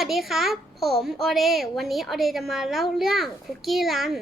วัสดีครับ ผมโอเดวันนี้โอเดจะมาเล่าเรื่องคุกกี้รัน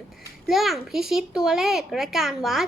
เรื่องพิชิตตัวเลขและการวัด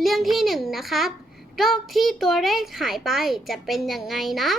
เรื่องที่หนึ่งนะครับ โรคที่ตัวเลขหายไปจะเป็นยังไงนะ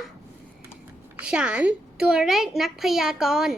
ฉันตัวเลขนักพยากรณ์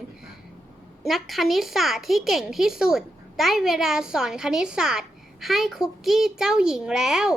นักคณิตศาสตร์ที่เก่งที่สุด ได้เวลาสอนคณิตศาสตร์ ให้คุกกี้เจ้าหญิงแล้ว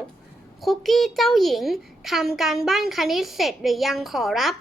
คุกกี้เจ้าหญิงทำการบ้านคณิตเสร็จหรือยังขอรับ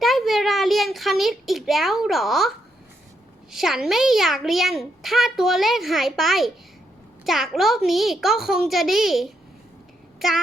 ได้เวลาเรียนคณิตอีกแล้วเหรอ ฉันไม่อยากเรียน ถ้าตัวเลขหายไป จากโลกนี้ก็คงจะดีจ้า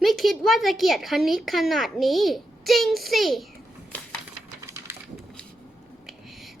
ไม่คิดว่าจะเกลียดคณิตขนาดนี้ จริงสิ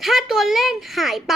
ถ้าตัวเลขหายไป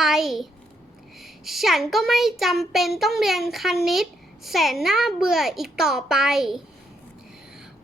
ฉันก็ไม่จำเป็นต้องเรียนคณิต แสนน่าเบื่ออีกต่อไป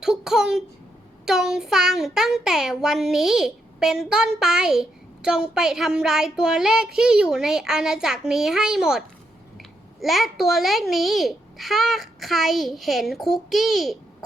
ทุกคนจงฟังตั้งแต่วันนี้เป็นต้นไป จงไปทำลายตัวเลขที่อยู่ในอาณาจักรนี้ให้หมด และตัวเลขนี้ ถ้าใครเห็นคุกกี้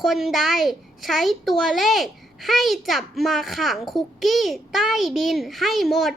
คนใดใช้ตัวเลขให้จับมาขังคุกกี้ใต้ดินให้หมด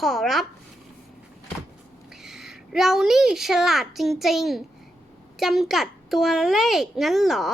ขอรับ เรานี่ฉลาดจริง ๆ จำกัดตัวเลขงั้นเหรอ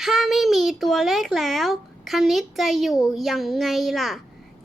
ถ้าไม่มีตัวเลขแล้ว คณิตจะอยู่อยังไงล่ะ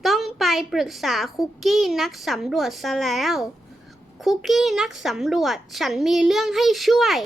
ต้องไปปรึกษาคุกกี้นักสำรวจซะแล้ว คุกกี้นักสำรวจฉันมีเรื่องให้ช่วย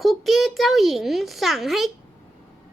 คุกกี้เจ้าหญิงสั่งให้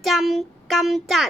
จำกำจัด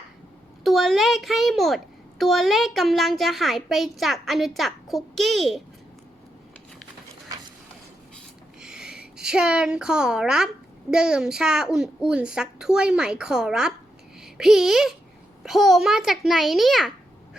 ตัวเลขให้หมด ตัวเลขกำลังจะหายไปจากอนุจักรคุกกี้ เชิญขอรับ ดื่มชาอุ่นๆ สักถ้วยไหมขอรับ ผีโผล่มาจากไหนเนี่ย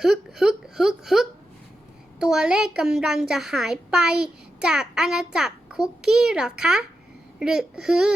ฮึกฮึกฮึกฮึกตัวเลขกำลังจะหายไปจากอาณาจักรคุกกี้หรอคะ หรือฮือ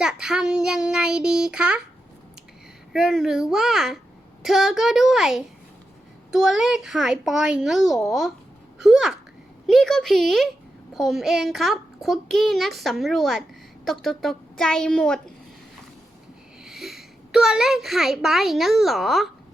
จะทำยังไงดีคะ หรือหรือว่า เธอก็ด้วย ตัวเลขหายไปงั้นหรอ เฮือก นี่ก็ผี ผมเองครับ คุกกี้นักสำรวจ ตกตกตกใจหมด ตัวเลขหายไปงั้นหรอ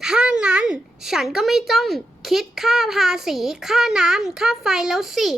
ถ้างั้นฉันก็ไม่ต้องคิดค่าภาษี ค่าน้ำค่าไฟแล้วสิ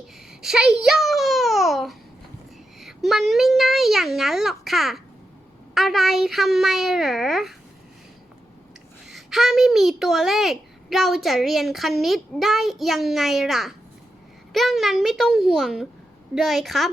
ใช่โย มันไม่ง่ายอย่างนั้นหรอกค่ะ อะไรทำไมเหรอ ถ้าไม่มีตัวเลขเราจะเรียนคณิตได้ยังไงล่ะ เรื่องนั้นไม่ต้องห่วง เลยครับ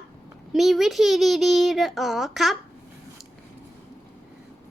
มีวิธีดีๆหรอครับ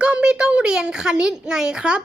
ก็ไม่ต้องเรียนคณิตไงครับ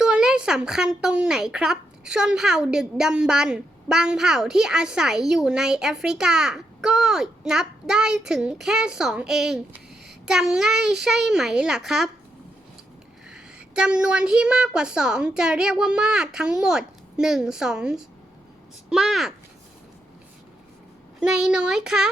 ตัวเลขสำคัญตรงไหนครับ ชนเผ่าดึกดำบรรบางเผ่าที่อาศัยอยู่ในแอฟริกา ก็นับได้ถึงแค่สองเองจำง่ายใช่ไหมล่ะครับ จำนวนที่มากกว่า 2 จะเรียกว่ามากทั้งหมด 1 2 มาก ในน้อยคะ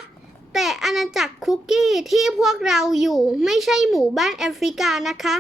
แต่อาณาจักรคุกกี้ที่พวกเราอยู่ไม่ใช่หมู่บ้านแอฟริกานะคะ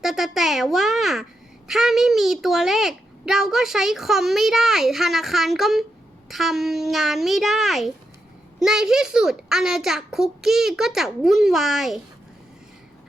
แต่แต่แต่ว่าถ้าไม่มีตัวเลข เราก็ใช้คอมไม่ได้ ธนาคารก็ทำงานไม่ได้ ในที่สุดอาณาจักรคุกกี้ก็จะวุ่นวาย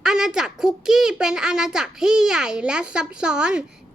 อาณาจักรคุกกี้เป็นอาณาจักรที่ใหญ่และซับซ้อน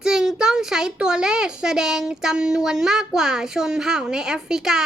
จึงต้องใช้ตัวเลขแสดงจำนวนมากกว่าชนเผ่าในแอฟริกา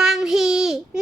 บางที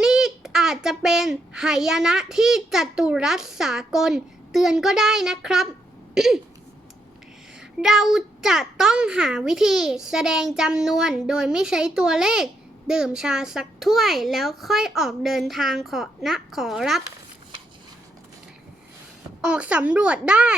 นี่อาจจะเป็นหายนะที่จัตุรัสสากลเตือนก็ได้นะครับ เราจะต้องหาวิธีแสดงจำนวนโดยไม่ใช้ตัวเลข ดื่มชาสักถ้วยแล้วค่อยออกเดินทางขอนะขอรับ ออกสำรวจได้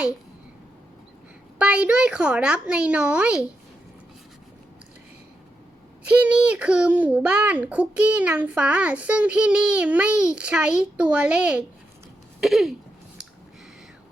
ไปด้วยขอรับในน้อย ที่นี่คือหมู่บ้านคุกกี้นางฟ้า ซึ่งที่นี่ไม่ใช้ตัวเลข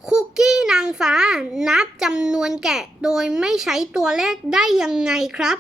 คุกกี้นางฟ้านับจำนวนแกะโดยไม่ใช้ตัวเลขได้ยังไงครับ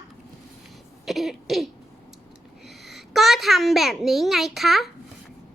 ก็ทำแบบนี้ไงคะ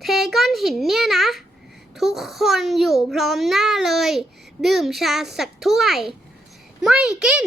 เทก้อนหินเนี่ยนะ ทุกคนอยู่พร้อมหน้าเลย ดื่มชาสักถ้วย ไม่กิน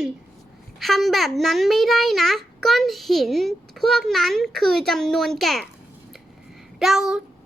ทำแบบนั้นไม่ได้นะ ก้อนหินพวกนั้นคือจำนวนแกะ เรา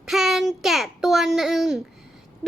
แทนแกะตัวหนึ่ง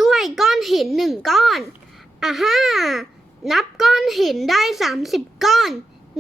ด้วยก้อนหินหนึ่งก้อนอ่าฮ่านับก้อนหินได้30ก้อน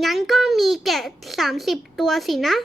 งั้นก็มีแกะ30ตัวสินะ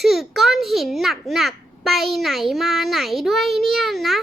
ถือก้อนหินหนักๆ ไปไหนมาไหนด้วยเนี่ยนะ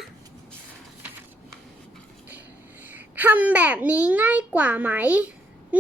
ทำแบบนี้ง่ายกว่าไหม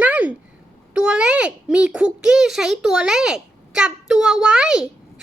นั่น ตัวเลขมีคุกกี้ใช้ตัวเลข จับตัวไว้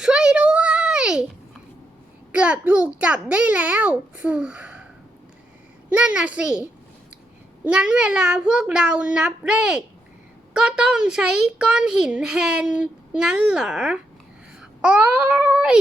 ช่วยด้วย เกือบถูกจับได้แล้วนั่นน่ะสิ งั้นเวลาพวกเรานับเลข ก็ต้องใช้ก้อนหินแทนงั้นเหรอ โอ้ย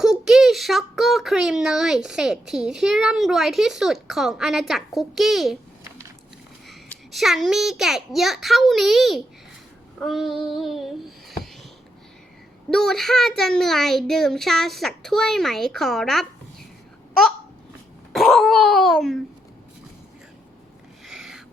คุกกี้ช็อกโกครีมเนยเศรษฐีที่ร่ำรวยที่สุดของอาณาจักรคุกกี้ ฉันมีแกะเยอะเท่านี้ ดูถ้าจะเหนื่อยดื่มชาสักถ้วยไหมขอรับ โอ้โคม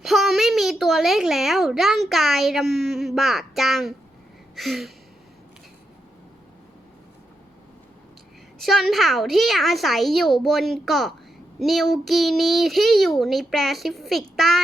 พอไม่มีตัวเลขแล้ว ร่างกายลำบากจัง ชนเผ่าที่อาศัยอยู่บนเกาะนิวกีนีที่อยู่ในแปซิฟิกใต้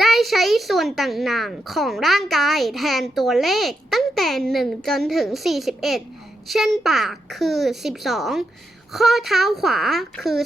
ได้ใช้ส่วนต่างๆของร่างกายแทนตัวเลขตั้งแต่ 1 จนถึง 41 เช่นปากคือ 12 ข้อเท้าขวาคือ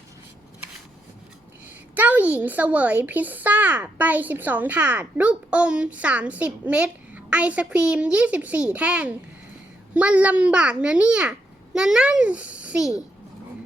30 เจ้าหญิงเสวยพิซซ่าไป 12 ถาด รูปอม 30 เม็ดไอศครีม 24 แท่ง มันลำบากนะเนี่ย นั่นนั่นสิ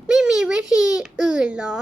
ไม่มีวิธีอื่นหรอ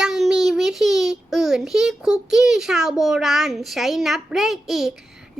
ยังมีวิธีอื่นที่คุกกี้ชาวโบราณใช้นับเลขอีก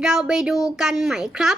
เราไปดูกันไหมครับ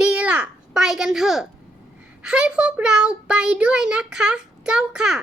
ดีล่ะ ไปกันเถอะ ให้พวกเราไปด้วยนะคะ เจ้าค่ะ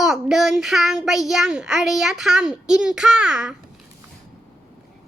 ออกเดินทางไปยังอารยธรรมอินคา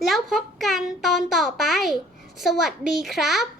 แล้วพบกันตอนต่อไป สวัสดีครับ